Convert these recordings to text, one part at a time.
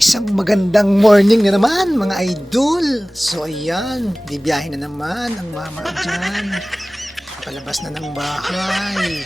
Isang magandang morning na naman mga idol. So ayan, bibiyahe na naman ang mama dyan. Palabas na ng bahay.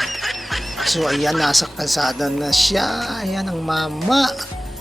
So ayan, nasa kalsada na siya. Ayan ang mama.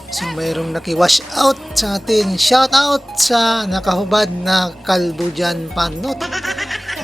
So mayroong naki-wash out sa atin. Shout out sa nakahubad na kalbo dyan panot.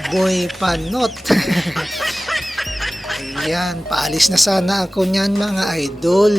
Boy panot. ayan, paalis na sana ako niyan mga idol.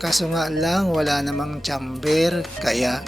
Kaso nga lang, wala namang chamber, kaya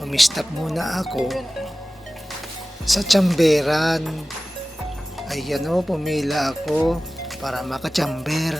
umistap muna ako sa chamberan. Ayan o, pumila ako para makachamber.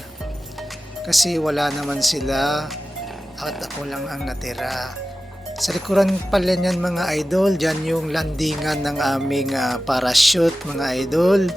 Kasi wala naman sila at ako lang ang natira. Sa likuran pala niyan mga idol, dyan yung landingan ng aming ah, parachute mga idol.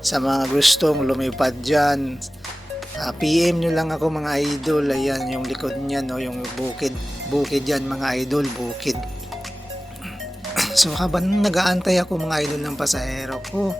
Sa mga gustong lumipad dyan, Ah, PM nyo lang ako mga idol. Ayan, yung likod niyan, no, yung bukid. Bukid yan mga idol, bukid. so habang nagaantay ako mga idol ng pasahero ko,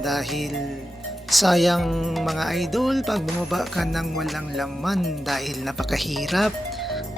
dahil sayang mga idol pag bumaba ka ng walang laman dahil napakahirap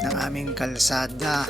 ng aming kalsada.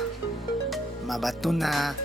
Mabato na,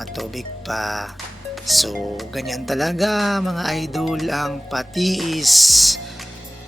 matubig pa. So, ganyan talaga mga idol ang patiis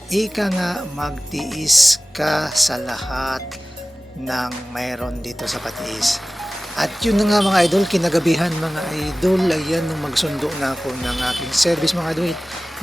ika nga magtiis ka sa lahat ng mayroon dito sa patiis. At yun na nga mga idol, kinagabihan mga idol, ayan nung magsundo na ako ng aking service mga idol.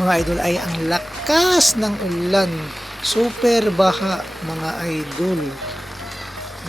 Mga idol ay ang lakas ng ulan. Super baha mga idol.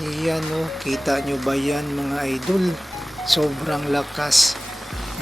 Ayan o, kita nyo ba yan mga idol? Sobrang lakas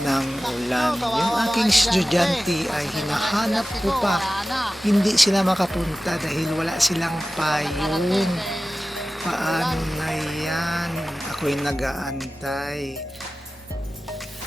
ng ulan. Yung aking estudyante ay hinahanap ko pa hindi sila makapunta dahil wala silang payong. Paano na yan? Ako'y nag-aantay.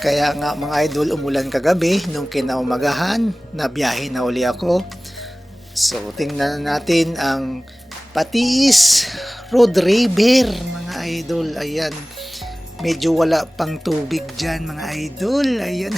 Kaya nga mga idol, umulan kagabi nung kinaumagahan, nabiyahe na uli ako. So, tingnan natin ang Patiis Road River, mga idol. Ayan, medyo wala pang tubig dyan, mga idol. Ayan,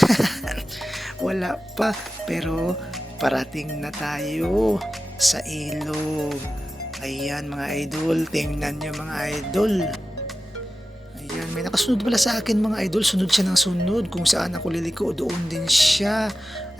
wala pa. Pero parating na tayo sa ilog. Ayan mga idol, tingnan nyo mga idol. Ayan, may nakasunod pala sa akin mga idol. Sunod siya ng sunod. Kung saan ako liliko, doon din siya.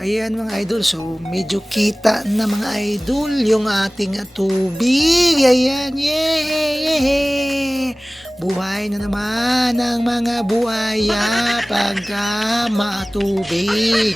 Ayan mga idol, so medyo kita na mga idol yung ating tubig. Ayan, yay! Buhay na naman ang mga buhaya pagka matubig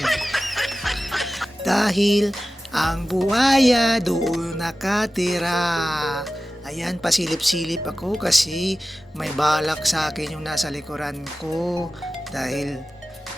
dahil ang buhaya doon nakatira. Ayan, pasilip-silip ako kasi may balak sa akin yung nasa likuran ko dahil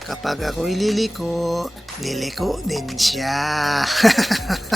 kapag ako ililiko, liliko din siya.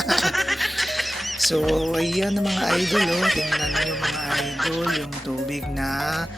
so, ayan mga idol, oh. tingnan nyo mga idol, yung tubig na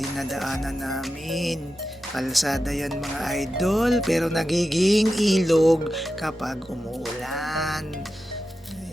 dinadaanan namin. Kalsada yan mga idol, pero nagiging ilog kapag umuulan.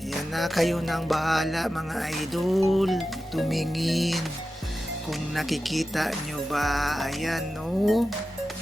Yan na kayo nang bahala mga idol, tumingin. Kung nakikita nyo ba, ayan no,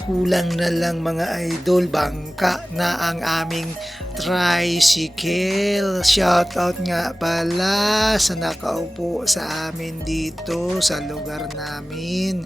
kulang na lang mga idol, bangka na ang aming tricycle. Shoutout nga pala sa nakaupo sa amin dito sa lugar namin.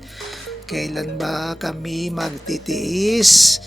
Kailan ba kami magtitiis?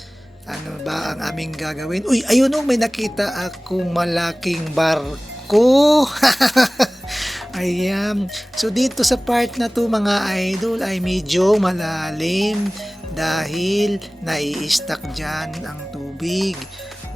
Ano ba ang aming gagawin? Uy, ayun oh, may nakita akong malaking barko. Ayan. So dito sa part na to mga idol ay medyo malalim dahil nai-stack dyan ang tubig.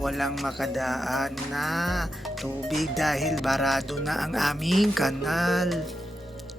Walang makadaan na tubig dahil barado na ang aming kanal.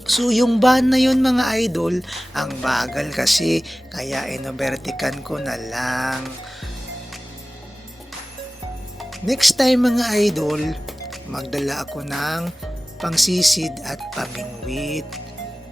So yung van na yun mga idol, ang bagal kasi kaya inobertikan ko na lang. Next time mga idol, magdala ako ng pangsisid at pamingwit,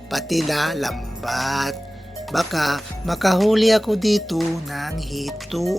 pati na lambat. Baka makahuli ako dito ng hito.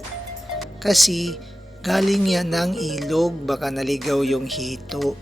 Kasi galing yan ng ilog, baka naligaw yung hito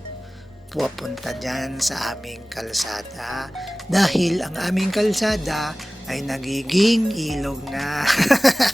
pupunta dyan sa aming kalsada dahil ang aming kalsada ay nagiging ilog na.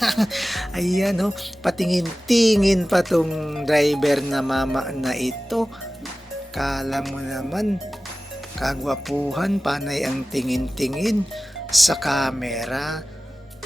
Ayan oh, patingin-tingin pa tong driver na mama na ito. Kala mo naman kagwapuhan, panay ang tingin-tingin sa camera.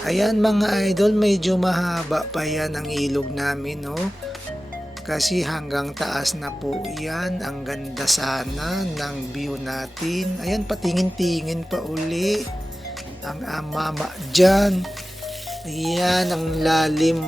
Ayan mga idol, medyo mahaba pa yan ang ilog namin, no? Kasi hanggang taas na po yan. Ang ganda sana ng view natin. Ayan, patingin-tingin pa uli. Ang amama dyan. Ayan, ang lalim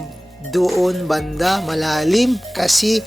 doon banda, malalim. Kasi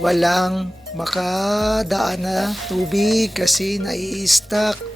walang makadaan na tubig kasi nai-stuck.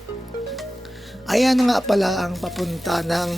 Ayan nga pala ang papunta ng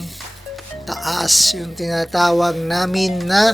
taas, yung tinatawag namin na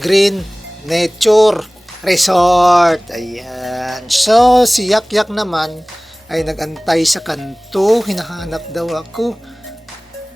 Green Nature Resort. Ayan. So, si Yak Yak naman ay nagantay sa kanto. Hinahanap daw ako.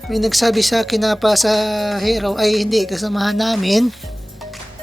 May nagsabi sa akin na pa sa hero ay hindi kasamahan namin.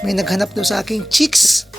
May naghanap daw sa aking chicks.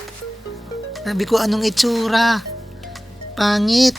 Sabi ko, anong itsura? Pangit.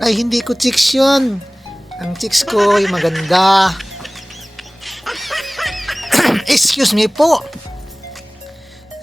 Ay, hindi ko chicks yun. Ang chicks ko ay maganda. Excuse me po.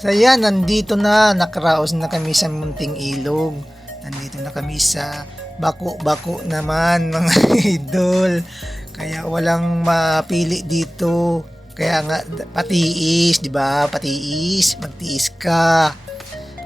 So yan, nandito na, nakaraos na kami sa munting ilog. Nandito na kami sa bako-bako naman mga idol. Kaya walang mapili dito. Kaya nga patiis, 'di ba? Patiis, magtiis ka.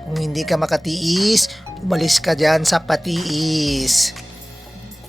Kung hindi ka makatiis, umalis ka diyan sa patiis.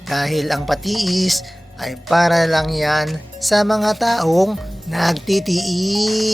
Dahil ang patiis ay para lang yan sa mga taong nagtitiis.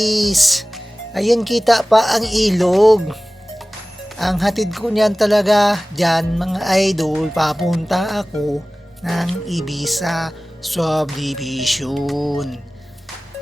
Ayun kita pa ang ilog. Ang hatid ko niyan talaga dyan mga idol, papunta ako ng Ibiza Subdivision.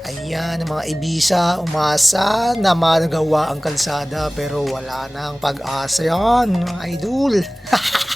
Ayan, mga Ibiza, umasa na magawa ang kalsada pero wala na ang pag-asa yan, mga idol.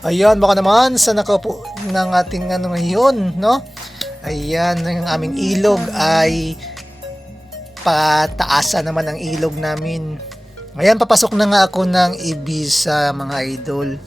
Ayan, baka naman sa nakapo ng ating ano ngayon, no? Ayan, ang aming ilog ay pataasan naman ang ilog namin. Ayan, papasok na nga ako ng Ibiza, mga idol.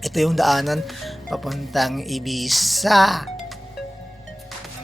Ito yung daanan papuntang Ibiza.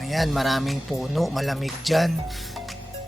Ayan, maraming puno, malamig dyan.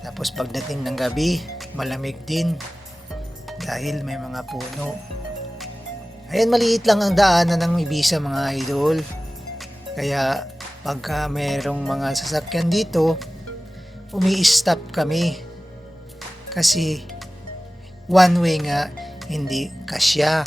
Tapos pagdating ng gabi, malamig din. Dahil may mga puno. Ayan, maliit lang ang daanan ng Ibiza mga idol. Kaya pagka merong mga sasakyan dito, umi-stop kami. Kasi one way nga, hindi kasya.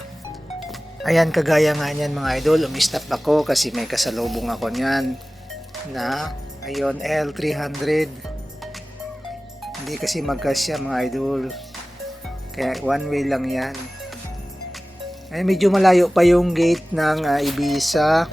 Ayan, kagaya nga niyan mga idol, umi-stop ako kasi may kasalubong ako niyan na ayon L300. Hindi kasi magkasya mga idol. Kaya one way lang yan. Ay, medyo malayo pa yung gate ng uh, Ibiza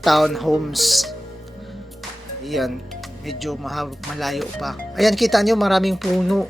Townhomes. Ayan, medyo malayo pa. Ayan, kita nyo maraming puno.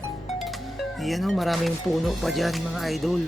Ayan o, maraming puno pa dyan mga idol.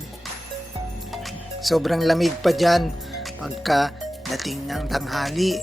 Sobrang lamig pa dyan pagka dating ng tanghali.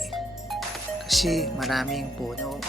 Kasi maraming puno.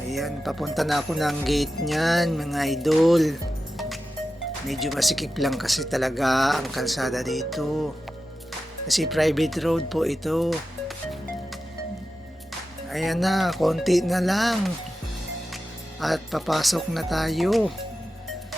Ayan, papunta na ako ng gate niyan mga idol. Medyo masikip lang kasi talaga ang kalsada dito. Kasi private road po ito. Ayan na, konti na lang. At papasok na tayo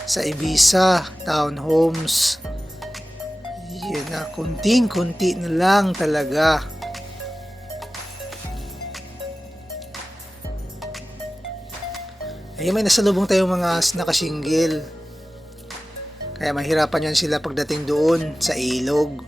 sa Ibiza Townhomes. Yan na, kunting-kunti na lang talaga. Ayun, may nasalubong tayong mga nakasingle. Kaya mahirapan yan sila pagdating doon sa ilog.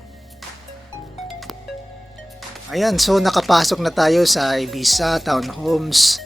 Ayan, so nakapasok na tayo sa Ibiza Townhomes.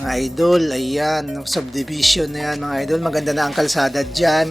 Mga idol, ayan, subdivision na yan mga idol. Maganda na ang kalsada dyan.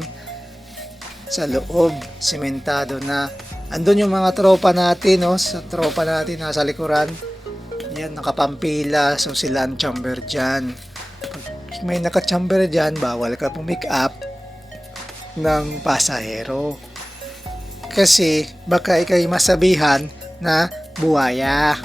Sa loob, sementado na. Andun yung mga tropa natin, no? Sa tropa natin, nasa likuran. Ayan, nakapampila. So sila ang chamber dyan. Pag may naka-chamber dyan, bawal ka pumick up ng pasahero. Kasi baka ikay masabihan na buwaya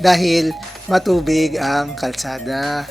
dahil matubig ang kalsada.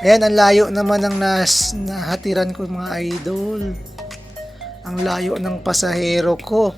Ayan, ang layo naman ng nas, nahatiran ko mga idol. Ang layo ng pasahero ko.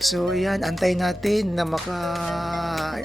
So, ayan, antay natin na makarating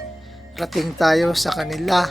tayo sa kanila.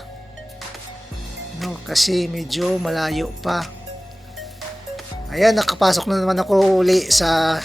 No, kasi medyo malayo pa. Ayan, nakapasok na naman ako uli sa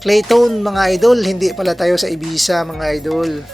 Clayton mga idol, hindi pala tayo sa Ibiza mga idol.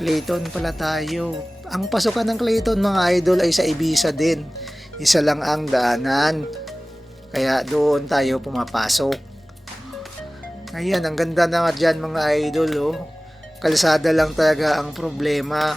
Clayton pala tayo. Ang pasukan ng Clayton mga idol ay sa Ibiza din. Isa lang ang daanan. Kaya doon tayo pumapasok. Ayan, ang ganda na nga dyan mga idol oh. Kalsada lang talaga ang problema.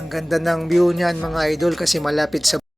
Ang ganda ng view niyan mga idol kasi malapit sa